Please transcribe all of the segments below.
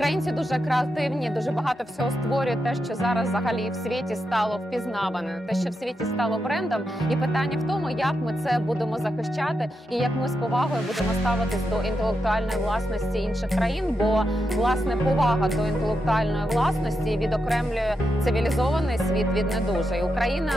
Українці дуже креативні, дуже багато всього створюють. Те, що зараз взагалі в світі стало впізнаване, те, що в світі стало брендом. І питання в тому, як ми це будемо захищати, і як ми з повагою будемо ставитись до інтелектуальної власності інших країн. Бо власне повага до інтелектуальної власності відокремлює цивілізований світ від не дуже. Україна.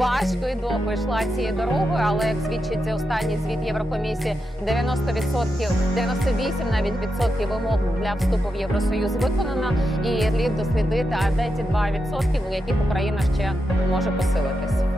Важко і довго йшла цією дорогою, але як свідчить останній звіт Єврокомісії, 90%, 98 навіть відсотків вимог для вступу в Євросоюз виконано, і слід дослідити, а де ті 2%, у яких Україна ще може посилитись.